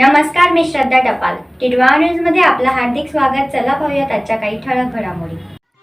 नमस्कार मी श्रद्धा टपाल. टिडवा न्यूजमध्ये आपलं हार्दिक स्वागत. चला पाहूयात आजच्या काही ठळक घडामोडी.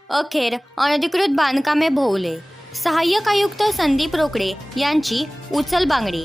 अखेर अनधिकृत बांधकामे भोवले. सहाय्यक आयुक्त संदीप रोकडे यांची उचलबांगडी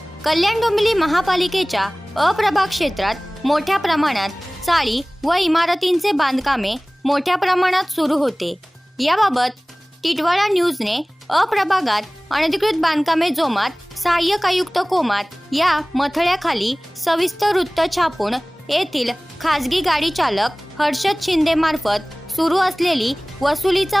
कल्याण डोंबिवली महापालिकेच्या अप्रभाग क्षेत्रात मोठ्या प्रमाणात चाळी व इमारतींचे बांधकामे मोठ्या प्रमाणात सुरू होते. याबाबत टिटवाळा न्यूजने अप्रभागात अनधिकृत बांधकामे जोमात सहाय्यक आयुक्त कोमात या मथळ्याखाली सविस्तर वृत्त छापून येथील खाजगी गाडी चालक हर्षद शिंदे मार्फत सुरू असलेली वसुलीचा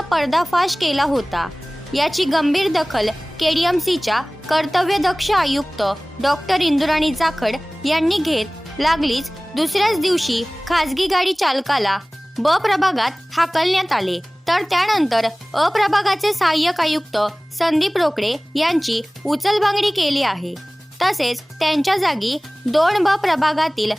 पर्दाफाश केला होता. याची गंभीर दखल केडीएमसीच्या कर्तव्यदक्ष आयुक्त डॉक्टर इंदुराणी जाखड यांनी घेत लागलीच दुसऱ्याच दिवशी खाजगी गाडी चालकाला ब प्रभागात हाकलण्यात आले. तर त्यानंतर अप्रभागाचे सहाय्यक आयुक्त संदीप रोकडे यांची उचलबांगडी केली आहे. तसेच त्यांच्या जागी दोन ब प्रभागातील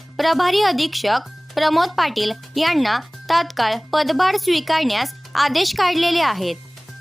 प्रभारी अधीक्षक प्रमोद पाटील यांना तात्काळ पदभार स्वीकारण्यास आदेश काढलेले आहेत.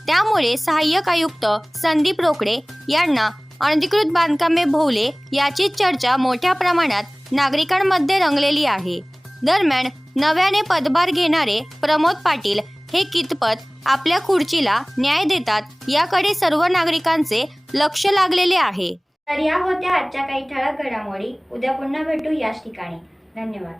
त्यामुळे सहाय्यक आयुक्त संदीप रोकडे यांना अनधिकृत बांधकामे भोवले याची चर्चा मोठ्या प्रमाणात नागरिकांमध्ये रंगलेली आहे. दरम्यान नव्याने पदभार घेणारे प्रमोद पाटील हे कितपत आपल्या खुर्चीला न्याय देतात याकडे सर्व नागरिकांचे लक्ष लागलेले आहे. तर या होत्या आजच्या काही ठळक घडामोडी. उद्या पुन्हा भेटू याच ठिकाणी. धन्यवाद.